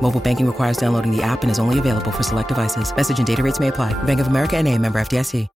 Mobile banking requires downloading the app and is only available for select devices. Message and data rates may apply. Bank of America and a member FDIC.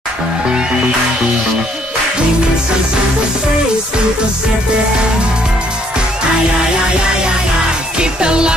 El.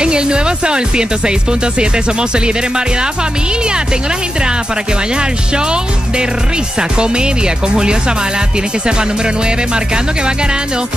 En el nuevo Sol 106.7 somos líder en variedad familia. Tengo las entradas para que vayas al show de risa, comedia con Julio Zavala. Tienes que ser la número 9, marcando que vas ganando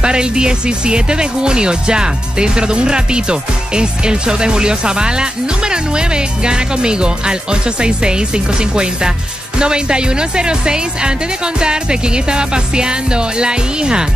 para el 17 de junio, ya, dentro de un ratito, es el show de Julio Zavala. Número 9, gana conmigo al 866-550-9106. Antes de contarte quién estaba paseando, la hija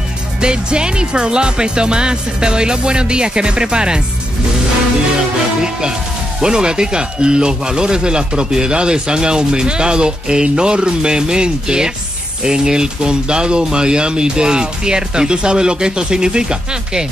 de Jennifer López. Tomás, te doy los buenos días. ¿Qué me preparas? Buenos días, Gatica. Bueno, Gatica, los valores de las propiedades han aumentado enormemente Yes. En el condado Miami-Dade. Cierto. ¿Y tú sabes lo que esto significa? ¿Qué?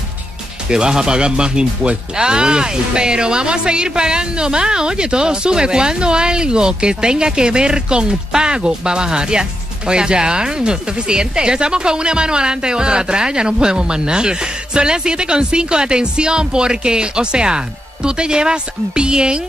Que vas a pagar más impuestos. Ay. Pero vamos a seguir pagando más. Oye, todo, Todo sube. sube. Cuando algo que tenga que ver con pago va a bajar. Yes, Pues ya. Suficiente. Ya estamos con una mano adelante y otra Ah. atrás, ya no podemos más nada. Sí. Son las 7 con 5, atención, porque, o sea, tú te llevas bien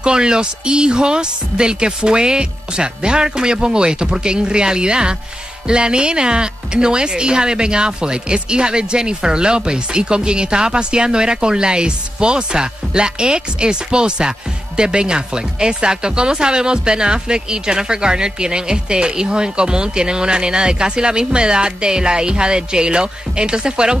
con los hijos del que fue, o sea, déjame ver cómo yo pongo esto, porque en realidad la nena no es hija de Ben Affleck, es hija de Jennifer López y con quien estaba paseando era con la esposa, la ex esposa de Ben Affleck. Exacto. Como sabemos, Ben Affleck y Jennifer Garner tienen este hijos en común, tienen una nena de casi la misma edad de la hija de J-Lo. Entonces fueron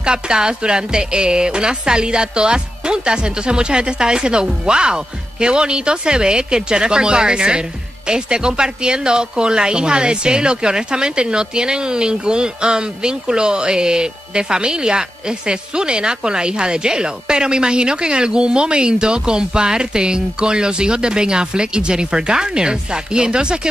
captadas durante eh, una salida todas juntas. Entonces mucha gente estaba diciendo, wow, qué bonito se ve que Jennifer Garner. Esté compartiendo con la hija de. J-Lo, que honestamente no tienen ningún um, vínculo eh, de familia. Este, Es su nena con la hija de J-Lo. Pero me imagino que en algún momento comparten con los hijos de Ben Affleck y Jennifer Garner. Exacto. Y entonces qué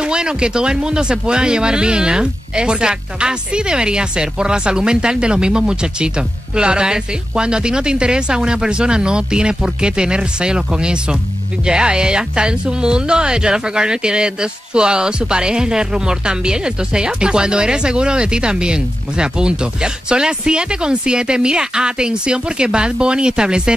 bueno que todo el mundo se pueda llevar bien, ¿ah? Porque Exactamente. así debería ser, por la salud mental de los mismos muchachitos. Claro que sí. Cuando a ti no te interesa una persona, no tienes por qué tener celos con eso. Ya, ella está en su mundo. eh, Jennifer Garner tiene de su, su pareja, es el rumor también. Entonces ya. Y cuando eres seguro de ti también. O sea, punto. Yep. Son las 7 con 7. Mira, atención porque Bad Bunny establece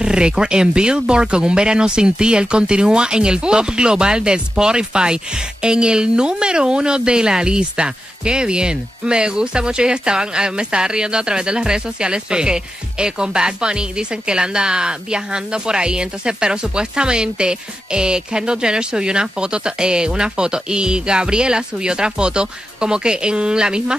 récord en Billboard con un verano sin ti. Él continúa en el top global de Spotify, en el número uno de la lista. Qué bien. Me gusta mucho y estaban, eh, me estaba riendo a través de las redes sociales Sí. porque eh, con Bad Bunny dicen que él anda viajando por ahí. Entonces, pero supuestamente eh, Kendall Jenner subió una foto, eh, una foto y Gabriela subió otra foto como que en la misma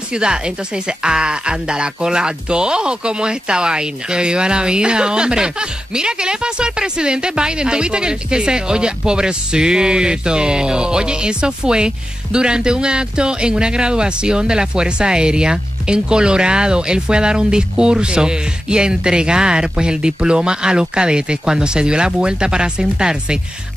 ciudad. Entonces dice, ah, andará con las dos o cómo es esta vaina. Que viva la vida, hombre. Mira, ¿qué le pasó al presidente Biden? ¿Tú Ay, viste que, que se... Oye, pobrecito. Pobrecito. Oye, eso fue durante un acto en una graduación de la Fuerza Aérea en Colorado. Él fue a dar un discurso Sí. y a entregar pues el diploma a los cadetes. Cuando se dio la vuelta para sentarse,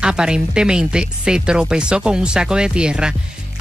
aparentemente se tropezó con un saco de tierra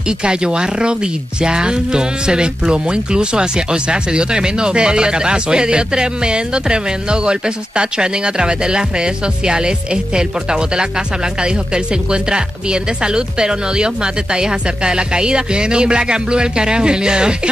y cayó arrodillado. Se desplomó incluso hacia, o sea, se dio tremendo Se dio, se dio tremendo, tremendo golpe. Eso está trending a través de las redes sociales. Este, el portavoz de la Casa Blanca dijo que él se encuentra bien de salud, pero no dio más detalles acerca de la caída. Tiene Y- un black and blue el carajo el día de hoy.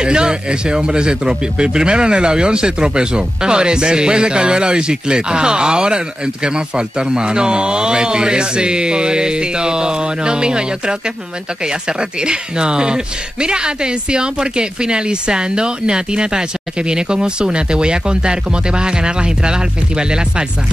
Ese, No. ese hombre se tropezó. Primero en el avión se tropezó. Pobrecito. Después se cayó de la bicicleta. Ah. Ahora, ¿qué más falta, hermano? No, retírese. Pobrecito, no. No, mijo, yo creo que es momento que ya se retire. No. Mira, atención, porque finalizando Nati Natacha, que viene con Osuna, te voy a contar cómo te vas a ganar las entradas al Festival de la Salsa.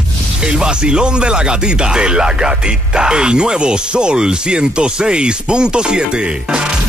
El vacilón de la gatita. De la gatita. El nuevo Sol 106.7.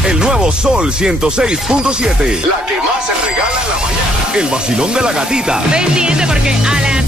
El nuevo Sol 106.7. La que más se regala en la mañana. El vacilón de la gatita. Pendiente porque a las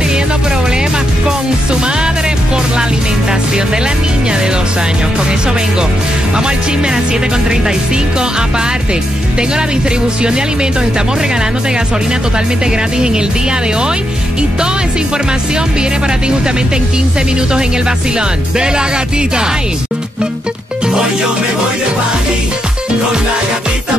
teniendo problemas con su madre por la alimentación de la niña de dos años. Con eso vengo. Vamos al chisme a las 7 con 35. Aparte, tengo la distribución de alimentos. Estamos regalándote gasolina totalmente gratis en el día de hoy. Y toda esa información viene para ti justamente en 15 minutos en el vacilón. De la gatita. Ay. Hoy yo me voy de party con la gatita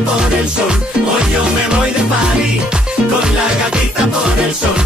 por el sol. Hoy yo me voy de party con la gatita por el sol.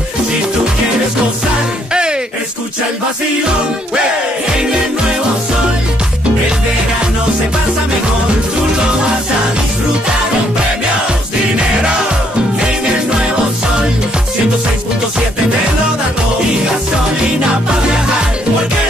En el nuevo sol. El verano se pasa mejor, tú lo vas a disfrutar con premios, dinero. En el nuevo sol, 106.7 te lo da todo y gasolina para viajar, porque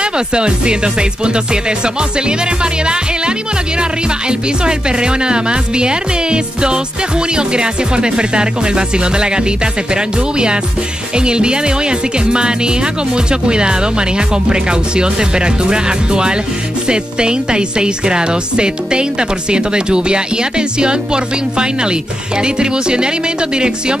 nuevo Sol 106.7 somos el líder en variedad. El ánimo lo quiero arriba. El piso es el perreo nada más. Viernes 2 de junio. Gracias por despertar con el vacilón de la gatita. Se esperan lluvias en el día de hoy, así que maneja con mucho cuidado, maneja con precaución. Temperatura actual 76 grados, 70% de lluvia. Y atención, por fin, finally. Yes. Distribución de alimentos, dirección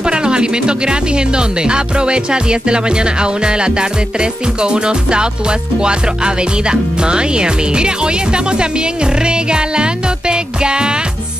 para los alimentos gratis. ¿En dónde? Aprovecha 10 de la mañana a 1 de la tarde, 351 Southwest 4 Avenida Miami. Mira, hoy estamos también regalándote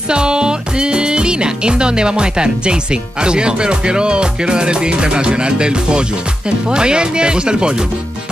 gasolina. ¿En dónde vamos a estar, JC? Así es, pero quiero, quiero dar el Día Internacional del Pollo. Del pollo. Oye, el día- ¿Te gusta el pollo?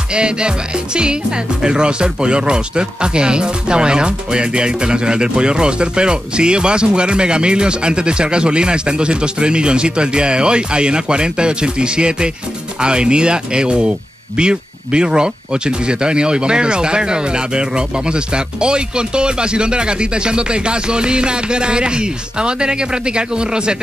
Eh, eh, sí. El roster, el pollo roster. Ok, está bueno. Hoy es el Día Internacional del Pollo Roster, pero si vas a jugar el Mega Millions antes de echar gasolina, está en 203 milloncitos el día de hoy, ahí en la 40 y 87 Avenida eh, o Beer, Beer Rock, 87 Avenida, hoy vamos Beer a estar, Beer Rock. la Beer Rock, vamos a estar hoy con todo el vacilón de la gatita echándote gasolina Mira, gratis. vamos a tener que practicar con un Rosette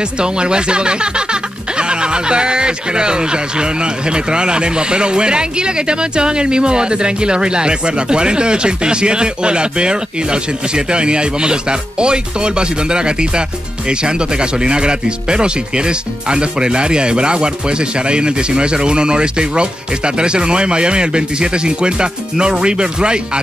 Stone o algo así porque... No, no, es que la pronunciación no, se me traba la lengua, pero bueno. Tranquilo que estamos todos en el mismo bote, tranquilo, relax. Recuerda, 40 y 87 o la Bear y la 87 Avenida. Ahí vamos a estar hoy todo el vacilón de la gatita echándote gasolina gratis. Pero si quieres, andas por el área de Broward, puedes echar ahí en el 1901 North State Road. Está 309 Miami, el 2750 North River Drive a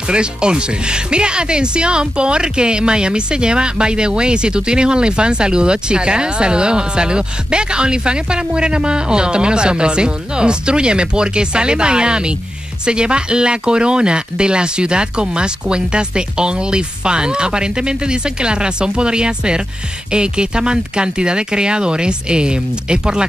311. Mira, atención, porque Miami se lleva, by the way, si tú tienes OnlyFans, saludos, chicas, saludos, saludos. Ve acá, OnlyFans es para mujeres nada más, o No, también los para hombres, todo ¿sí? el mundo. Instrúyeme, porque sale Everybody. Miami. Se lleva la corona de la ciudad con más cuentas de OnlyFans. Oh. Aparentemente dicen que la razón podría ser eh, que esta cantidad de creadores eh, es por la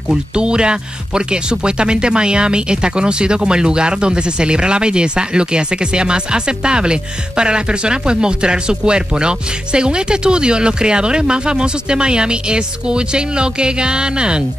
cultura, porque supuestamente Miami está conocido como el lugar donde se celebra la belleza, lo que hace que sea más aceptable para las personas pues mostrar su cuerpo, ¿no? Según este estudio, los creadores más famosos de Miami, escuchen lo que ganan.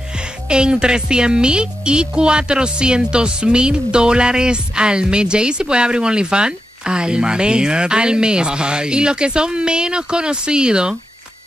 Entre 100 mil y 400 mil dólares al mes. Jaycee puede abrir un OnlyFans Al mes. Al mes. Ay. Y los que son menos conocidos,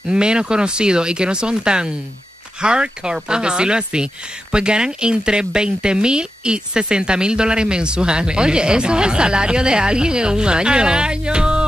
menos conocidos y que no son tan hardcore, por Ajá. decirlo así, pues ganan entre 20 mil y 60 mil dólares mensuales. Oye, eso es el salario de alguien en un ¡Al año.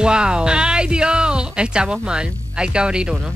Wow. ¡Ay, Dios! Estamos mal. Hay que abrir uno.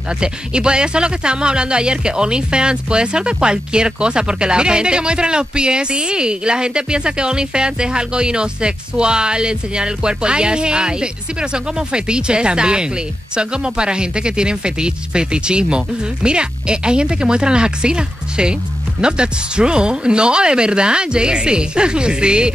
Y pues eso es lo que estábamos hablando ayer, que OnlyFans puede ser de cualquier cosa, porque la Mira, gente... gente que muestran los pies. Sí, la gente piensa que OnlyFans es algo inosexual, enseñar el cuerpo. hay yes, gente, hay. sí, pero son como fetiches Exactly. también. Son como para gente que tienen fetich- fetichismo. Mira, eh, hay gente que muestran las axilas. Sí. No, that's true. No, de verdad, Jaycee. sí,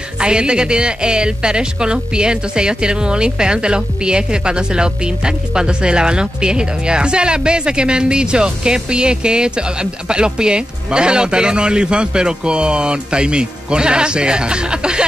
hay Sí. gente que tiene el fetish con los pies, entonces ellos tienen un OnlyFans de los pies que cuando se lo pintan, que cuando se lavan los pies y todo. ya. O sea, las veces que me han dicho qué pies, qué esto, ah, ah, los pies. Vamos a Los montar un OnlyFans, pero con Taimí, con las cejas.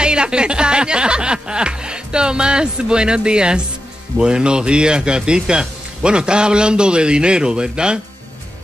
y las pestañas. Tomás, buenos días. Buenos días, gatica. Bueno, estás hablando de dinero, ¿verdad?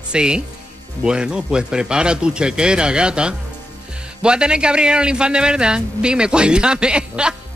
Sí. Bueno, pues prepara tu chequera, gata. Voy a tener que abrir el OnlyFans de verdad. Dime, cuéntame.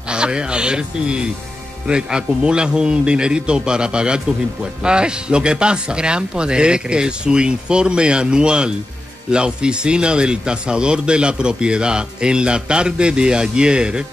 A ver, a ver si acumulas un dinerito para pagar tus impuestos. Ay. Lo que pasa Gran poder de es que su informe anual, la oficina del tasador de la propiedad, en la tarde de ayer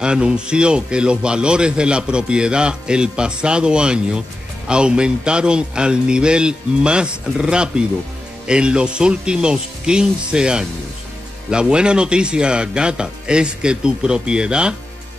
anunció que los valores de la propiedad el pasado año aumentaron al nivel más rápido en los últimos 15 años. La buena noticia, gata, es que tu propiedad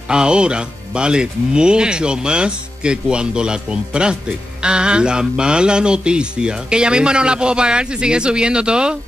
ahora vale mucho más que cuando la compraste. Ajá. La mala noticia. Que ya mismo no la puedo pagar si sigue subiendo todo.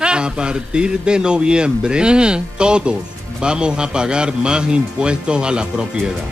A partir de noviembre, todos vamos a pagar más impuestos a la propiedad.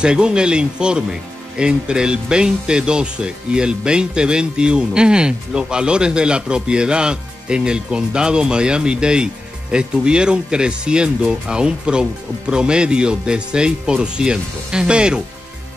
Según el informe, entre el 2012 y el 2021, Ujú. los valores de la propiedad en el condado Miami-Dade estuvieron creciendo a un pro- promedio de 6%. Pero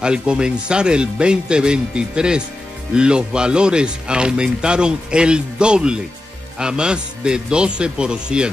al comenzar el 2023, los valores aumentaron el doble a más de 12%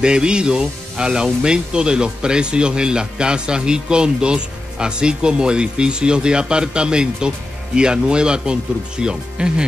debido al aumento de los precios en las casas y condos, así como edificios de apartamentos y a nueva construcción.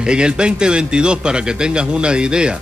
En el 2022, para que tengas una idea,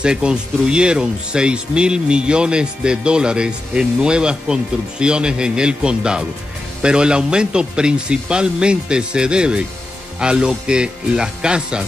se construyeron 6 mil millones de dólares en nuevas construcciones en el condado. Pero el aumento principalmente se debe a lo que las casas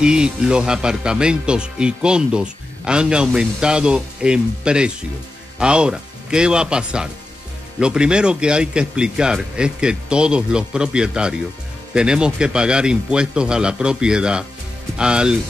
y los apartamentos y condos han aumentado en precio. Ahora, ¿qué va a pasar? Lo primero que hay que explicar es que todos los propietarios tenemos que pagar impuestos a la propiedad al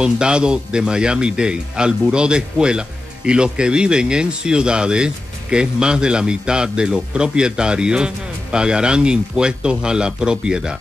condado de Miami-Dade, al buró de escuela y los que viven en ciudades, que es más de la mitad de los propietarios, pagarán impuestos a la propiedad.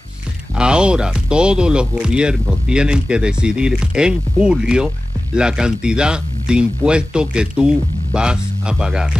Ahora todos los gobiernos tienen que decidir en julio la cantidad de impuesto que tú vas a pagar.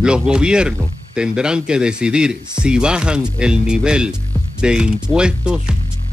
Los gobiernos tendrán que decidir si bajan el nivel de impuestos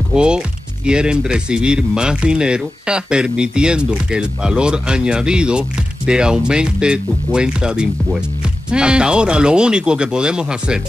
o quieren recibir más dinero, permitiendo que el valor añadido te aumente tu cuenta de impuestos. Hasta ahora lo único que podemos hacer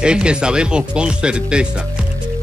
es que sabemos con certeza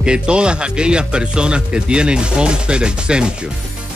que todas aquellas personas que tienen Homestead Exemption,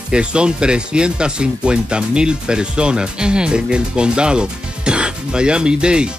que son 350 mil personas en el condado Miami-Dade,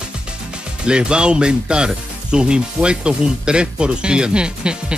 les va a aumentar sus impuestos un 3%,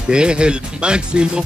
que es el máximo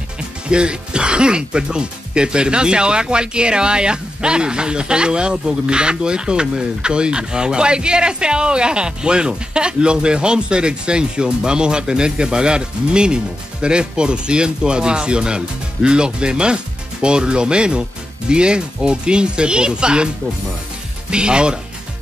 que, perdón, que permite... No se ahoga cualquiera, vaya. Sí, no, yo estoy ahogado porque mirando esto me estoy ahogado. Cualquiera se ahoga. Bueno, los de Homestead Extension vamos a tener que pagar mínimo 3% adicional. Los demás, por lo menos 10 o 15% más. Ahora,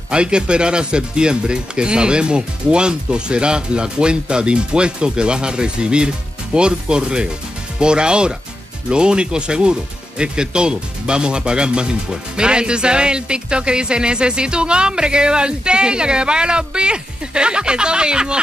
hay que esperar a septiembre que sabemos cuánto será la cuenta de impuestos que vas a recibir por correo. Por ahora, lo único seguro es que todos vamos a pagar más impuestos. Mira, Ay, tú sabes el TikTok que dice, necesito un hombre que me mantenga, que me pague los bills. Eso mismo.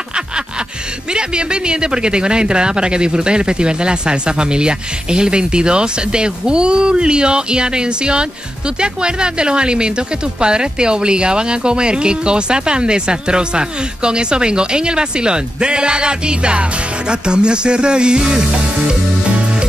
Mira, bien pendiente porque tengo unas entradas para que disfrutes el Festival de la Salsa, familia. Es el 22 de julio. Y atención, ¿tú te acuerdas de los alimentos que tus padres te obligaban a comer? Qué cosa tan desastrosa. Con eso vengo en el vacilón. De la gatita. La gata me hace reír.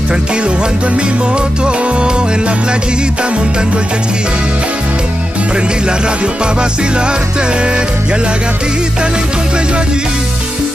Tranquilo ando en mi moto, en la playita montando el jet ski. Prendí la radio pa' vacilarte y a la gatita la encontré yo allí.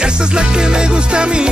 Esa es la que me gusta a mí.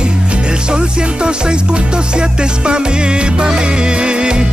El sol 106.7 es pa' mí, pa' mí.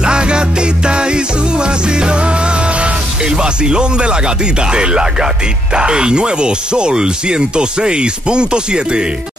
La gatita y su vacilón. El vacilón de la gatita. De la gatita. El nuevo Sol 106.7.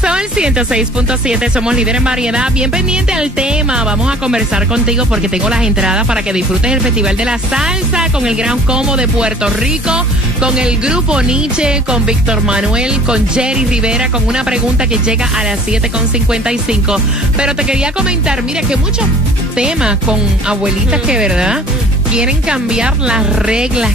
Sol 106.7 somos líderes en variedad. Bien pendiente al tema. Vamos a conversar contigo porque tengo las entradas para que disfrutes el Festival de la Salsa con el Gran Combo de Puerto Rico, con el Grupo Nietzsche, con Víctor Manuel, con Jerry Rivera, con una pregunta que llega a las 7.55. Pero te quería comentar, mira que muchos temas con abuelitas que, ¿verdad? quieren cambiar las reglas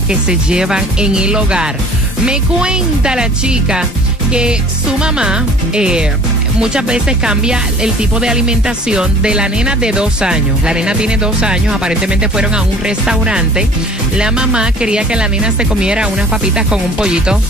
que se llevan en el hogar. Me cuenta la chica que su mamá eh, muchas veces cambia el tipo de alimentación de la nena de dos años. La nena tiene dos años, aparentemente fueron a un restaurante. La mamá quería que la nena se comiera unas papitas con un pollito.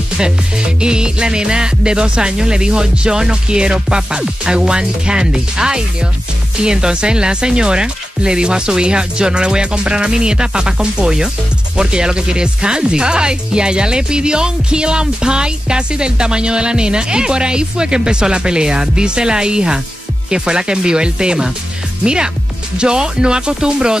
y la nena de dos años le dijo, yo no quiero papa, I want candy. Ay, Dios. Y entonces la señora le dijo a su hija, yo no le voy a comprar a mi nieta papas con pollo, porque ella lo que quiere es candy. Ay. Y a ella le pidió un lime pie casi del tamaño de la nena, y por ahí fue que empezó la pelea. Dice la hija, que fue la que envió el tema. Mira, yo no acostumbro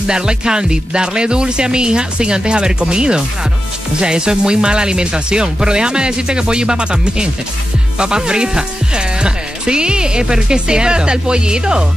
darle candy, darle dulce a mi hija sin antes haber comido. Claro. O sea, eso es muy mala alimentación. Pero déjame decirte que pollo y papa también. Papas fritas. sí, eh, pero es que es Sí, pero está el pollito.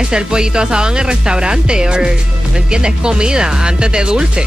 Está el pollito asado en el restaurante. or, ¿Me entiendes? Comida antes de dulce.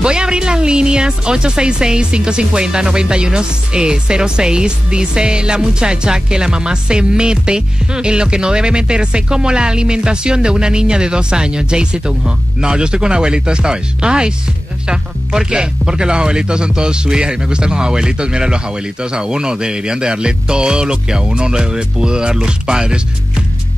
Voy a abrir las líneas 866-550-9106. Dice la muchacha que la mamá se mete en lo que no debe meterse, como la alimentación de una niña de dos años, Jaycee Tunjo. No, yo estoy con la abuelita esta vez. Ay, sí. O sea, ¿Por qué? Porque los abuelitos son todos su hija y me gustan los abuelitos. Mira, los abuelitos a uno deberían de darle todo lo que a uno no le pudo dar los padres.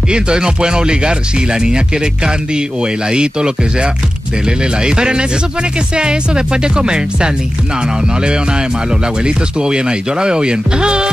Y entonces no pueden obligar, si la niña quiere candy o heladito, lo que sea, dele el heladito. Pero no se supone que sea eso después de comer, Sandy. No, no, no le veo nada de malo. La abuelita estuvo bien ahí. Yo la veo bien.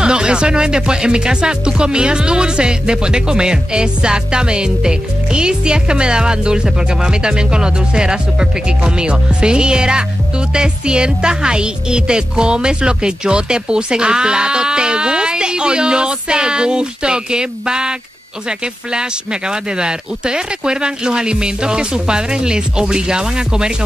no, eso no es después. En mi casa tú comías dulce después de comer. Exactamente. Y si es que me daban dulce, porque mami también con los dulces era súper picky conmigo. ¿Sí? Y era, tú te sientas ahí y te comes lo que yo te puse en el plato, te guste o no te guste. Qué back, o sea, qué flash me acabas de dar. ¿Ustedes recuerdan los alimentos que sus padres les obligaban a comer que a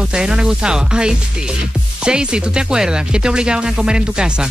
ustedes no les gustaba? Ay, sí. Jaycee, ¿tú te acuerdas? ¿Qué te obligaban a comer en tu casa?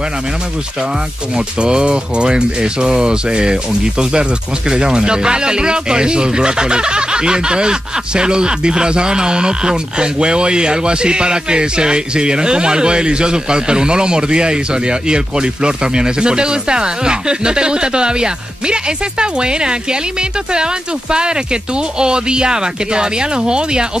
Bueno, a mí no me gustaban como todo joven esos eh, honguitos verdes. ¿Cómo es que le llaman? Los Eh, brócolis. Esos brócolis. Y entonces se los disfrazaban a uno con, con huevo y algo así para que se, ve- se vieran como algo delicioso. Pero uno lo mordía y salía. Y el coliflor también, ese ¿No te coliflor. gustaba? No. ¿No te gusta todavía? Mira, esa está buena. ¿Qué alimentos te daban tus padres que tú odiabas, que Yes. todavía los odias o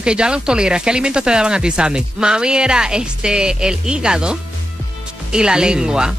que ya los toleras? ¿Qué alimentos te daban a ti, Sandy? Mami era este el hígado y la lengua.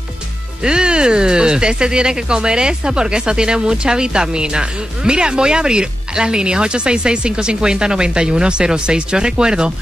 Usted se tiene que comer eso porque eso tiene mucha vitamina. Mm, mm. Mira, voy a abrir las líneas 866-550-9106. Yo recuerdo,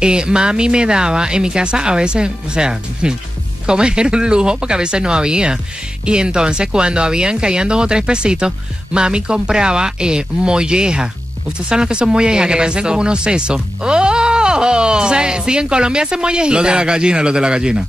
eh, mami me daba en mi casa a veces, o sea, comer era un lujo porque a veces no había. Y entonces cuando habían, caían dos o tres pesitos, mami compraba eh, molleja. ¿Ustedes saben lo que son mollejas? ¿Qué Que parecen como unos sesos. ¡Oh! ¿Tú sabes? Sí, en Colombia hacen mollejitas. Los de la gallina, los de la gallina.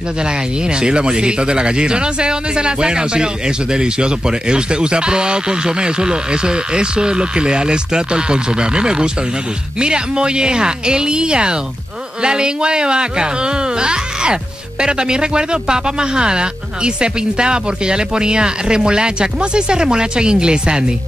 Los de la gallina. Sí, las mollejitas de la gallina. Yo no sé de dónde se las Bueno, sacan, sí, pero... eso es delicioso. Por, eh, usted, usted ha probado consomé, eso, lo, eso, eso es lo que le da el estrato al consomé. A mí me gusta, a mí me gusta. Mira, molleja, el hígado, la lengua de vaca. Ah, Pero también recuerdo papa majada y se pintaba porque ya le ponía remolacha. ¿Cómo se dice remolacha en inglés, Andy?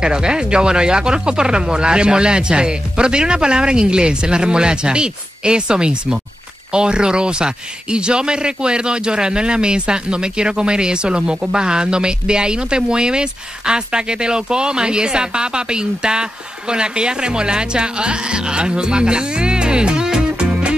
Creo que yo, bueno, yo la conozco por remolacha. Remolacha. Sí. Pero tiene una palabra en inglés, en la remolacha. beets. Eso mismo. Horrorosa. Y yo me recuerdo llorando en la mesa, no me quiero comer eso, los mocos bajándome. De ahí no te mueves hasta que te lo comas. Y esa papa pintada con aquella remolacha. Ah, Guácala. mm.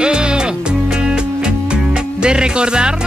Ah. De recordarlo,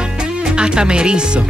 hasta me erizo.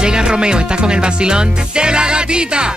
Llega Romeo, estás con el vacilón. ¡De la gatita!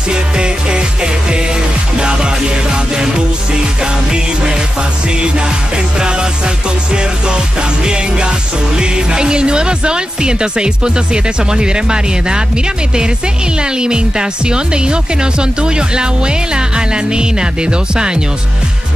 106.7. Eh, eh, eh. La variedad de música a mí me fascina. Entradas al concierto, también gasolina. En el Nuevo Sol 106.7 somos líderes en variedad. Mira, meterse en la alimentación de hijos que no son tuyos. La abuela a la nena de dos años,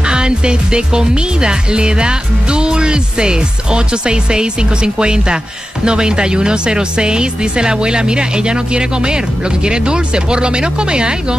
antes de comida, le da dulces. 866-550-9106. Dice la abuela, mira, ella no quiere comer, lo que quiere es dulce. Por lo menos come algo.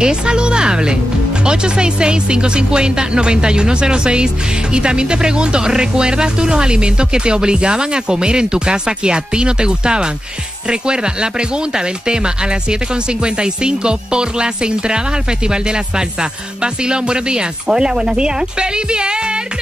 Es saludable. 866-550-9106. Y también te pregunto, ¿recuerdas tú los alimentos que te obligaban a comer en tu casa que a ti no te gustaban? Recuerda, la pregunta del tema a las 7.55 por las entradas al Festival de la Salsa. Basilón, buenos días. Hola, buenos días. ¡Feliz viernes!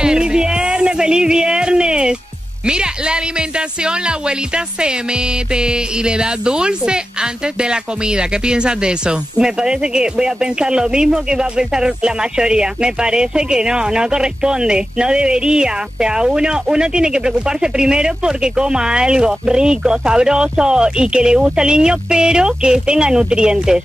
¡Feliz Feliz viernes! viernes, feliz viernes. Mira, la alimentación, la abuelita se mete y le da dulce antes de la comida. ¿Qué piensas de eso? Me parece que voy a pensar lo mismo que va a pensar la mayoría. Me parece que no, no corresponde, no debería. O sea, uno, uno tiene que preocuparse primero porque coma algo rico, sabroso y que le gusta al niño, pero que tenga nutrientes.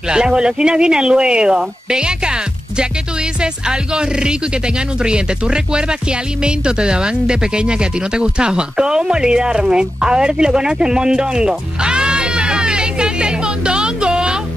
Claro. Las golosinas vienen luego. Ven acá, ya que tú dices algo rico y que tenga nutrientes, ¿tú recuerdas qué alimento te daban de pequeña que a ti no te gustaba? ¿Cómo olvidarme? A ver si lo conocen, mondongo. ¡Ay, pero a mí me encanta el mondongo!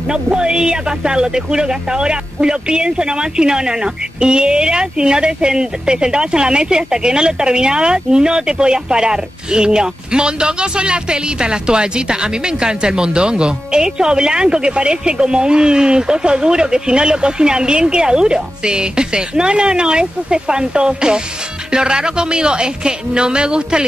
No podía pasarlo, te juro que hasta ahora lo pienso nomás y no, no, no. Y era si no te, sen- te sentabas en la mesa y hasta que no lo terminabas no te podías parar. Y no. Mondongo son las telitas, las toallitas. A mí me encanta el mondongo. Hecho blanco que parece como un coso duro que si no lo cocinan bien queda duro. Sí, sí. No, no, no, eso es espantoso. Lo raro conmigo es que no me gusta el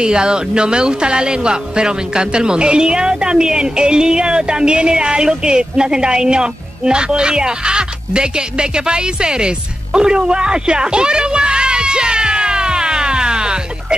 hígado, no me gusta la lengua, pero me encanta el mundo. El hígado también, el hígado también era algo que no sentaba y no, no podía. ¿De qué, de qué país eres? Uruguaya, ¡Uruguaya!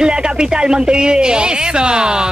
la capital, Montevideo. Eso.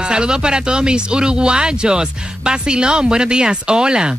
Saludos para todos mis uruguayos. Basilón, buenos días. Hola.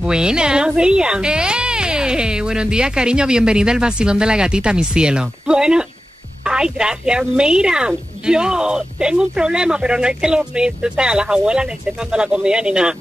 Buenas. días. ¡Eh! Buenos días, cariño. Bienvenida al Basilón de la Gatita, mi cielo. Bueno, ay, gracias. Mira, yo tengo un problema, pero no es que los, o sea, las abuelas le estén dando la comida ni nada,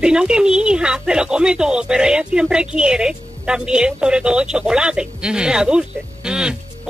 sino que mi hija se lo come todo, pero ella siempre quiere también, sobre todo, chocolate, o sea, dulce.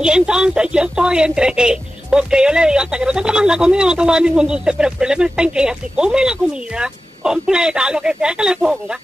Y entonces yo estoy entre que, porque yo le digo, hasta que no te comas la comida no te voy a dar ningún dulce, pero el problema está en que ella se come la comida completa, lo que sea que le ponga,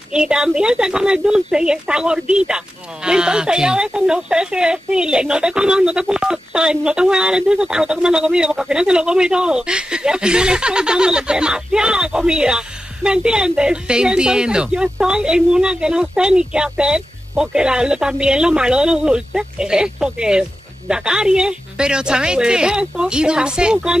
y también se come el dulce y está gordita. Y entonces ok. yo a veces no sé qué decirle, no te comas, no te puedo, ¿sabes? no te voy a dar el dulce que no te comas la comida, porque al final se lo come todo. Y al final estoy dándole demasiada comida. ¿Me entiendes? Te Y entiendo. yo estoy en una que no sé ni qué hacer, porque la- también lo malo de los dulces es esto que da caries. Pero, ¿sabes qué? peso, Y es dulce, azúcar.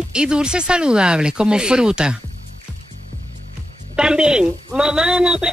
y dulces saludables, como fruta. También, mamá no te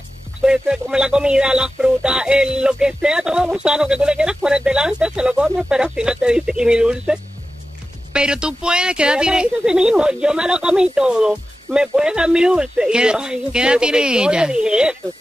pues, se come la comida, la fruta, el, lo que sea, todo lo sano que tú le quieras poner delante, se lo comes, pero al final te dice, ¿y mi dulce? Pero tú puedes, ¿qué Ella edad me tiene? dice a sí mismo, yo me lo comí todo, ¿me puedes dar mi dulce? Y ¿Qué- yo, ay, qué edad tiene ella? le dije eso.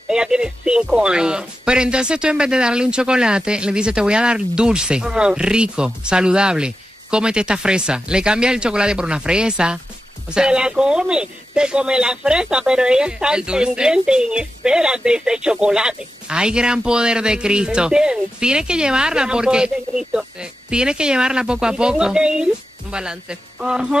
Ella tiene cinco años. Pero entonces tú en vez de darle un chocolate, le dices, te voy a dar dulce, Ajá. rico, saludable. Cómete esta fresa. Le cambias el chocolate por una fresa. O sea, se la come, se come la fresa, pero ella está el dulce. pendiente y en espera de ese chocolate. hay gran poder de Cristo. ¿Entiendes? Tienes que llevarla Gran porque poder de Cristo. tienes que llevarla poco a Y tengo poco. que ir, Un balance. ajá,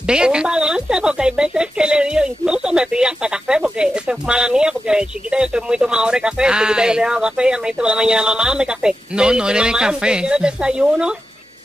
un acá. balance porque hay veces que le digo, incluso me pide hasta café, porque eso es mala mía, porque de chiquita yo soy muy tomadora de café, de chiquita yo le daba café, ella me dice por la mañana, mamá, dame café. No, Me no dice, le dé "Mamá, café". ¿usted quiere desayuno?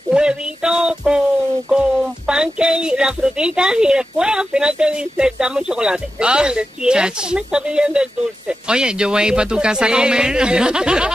Huevito con, con pancake, las frutitas y después al final te dice, dame un chocolate. Ah, ¿Entiendes? si ella chach. me está pidiendo el dulce. Oye, yo voy a ir para tu casa a comer.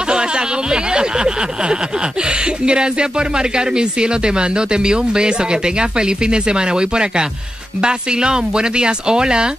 Toda esa comida. Gracias por marcar mi cielo, te mando, te envío un beso, que tengas feliz fin de semana, voy por acá. Basilón, buenos días, hola.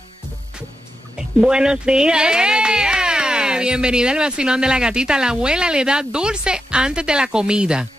Buenos días. ¡Eh! Bienvenida al Basilón de la Gatita, la abuela le da dulce antes de la comida.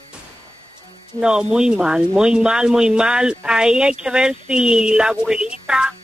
No, muy mal, muy mal, muy mal. Ahí hay que ver si la abuelita,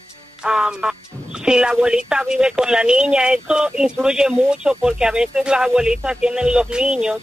si la abuelita vive con la niña. Eso influye mucho porque a veces las abuelitas tienen los niños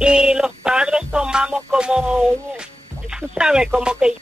y los padres tomamos como un, sabes, como que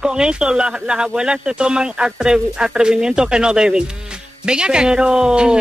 con eso las, las abuelas se toman atrevi- atrevimientos que no deben. Pero,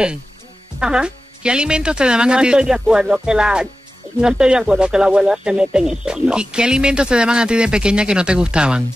ajá, ¿Qué alimentos te daban no a ti? estoy de acuerdo que la, no estoy de acuerdo que la abuela se meta en eso, no. ¿Y ¿Qué alimentos te daban a ti de pequeña que no te gustaban?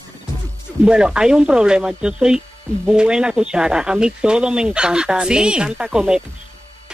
Bueno, hay un problema. Yo soy buena cuchara. A mí todo me encanta. Sí. Me encanta comer.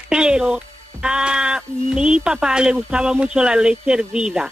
Pero a mi papá le gustaba mucho la leche hervida.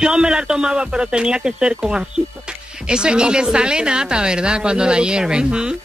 Yo me la tomaba, pero tenía que ser con azúcar. Eso, Ah, y no le sale nata. ¿verdad? Cuando la hierven.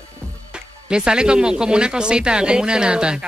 Le sale Sí, como, como una cosita, como una nata.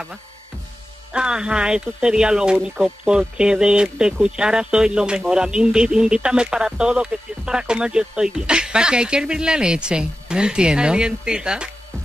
Ajá, eso sería lo único, porque de, de cuchara soy lo mejor. A mí invítame para todo, que si es para comer, yo estoy bien. ¿Para qué hay que hervir la leche? No entiendo. Calientita.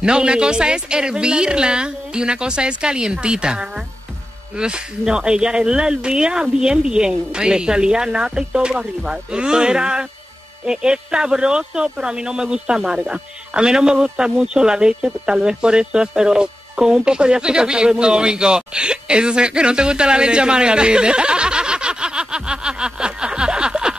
No, una cosa es hervirla y una cosa es calientita. Ajá. No, ella él la hervía bien, bien. Ay. Le salía nata y todo arriba. Eso Mm. era. eh, es sabroso, pero a mí no me gusta amarga. A mí no me gusta mucho la leche, tal vez por eso es, pero con un poco de azúcar sabe muy bueno. cómico. Eso es que no te gusta la leche amarga.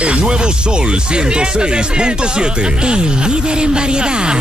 El nuevo Sol 106.7. El líder en variedad.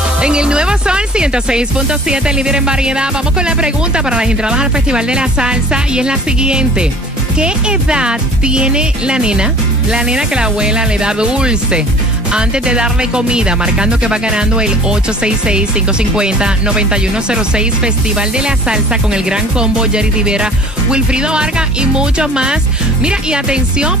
En el nuevo Sol 106.7, líder en variedad, vamos con la pregunta para las entradas al Festival de la Salsa y es la siguiente. ¿Qué edad tiene la nena? La nena que la abuela le da dulce antes de darle comida, marcando que va ganando el 866-550-9106 Festival de la Salsa con el gran combo Jerry Rivera, Wilfrido Vargas y muchos más. Mira, y atención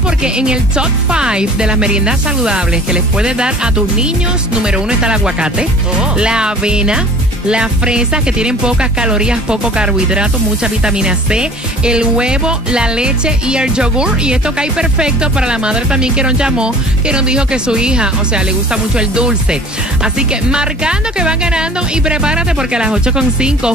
porque en el top 5 de las meriendas saludables que les puedes dar a tus niños, número uno está el aguacate, Oh. la avena, las fresas que tienen pocas calorías, poco carbohidrato, mucha vitamina C, el huevo, la leche y el yogur. Y esto cae perfecto para la madre también que nos llamó, que nos dijo que su hija, o sea, le gusta mucho el dulce. Así que marcando que van ganando y prepárate porque a las 8.5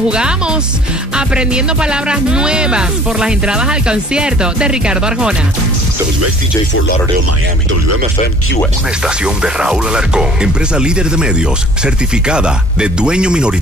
jugamos aprendiendo palabras nuevas por las entradas al concierto de Ricardo Arjona. For Lauderdale, Miami. WMFM QS. Una estación de Raúl Alarcón. Empresa líder de medios, certificada de dueño minoritario.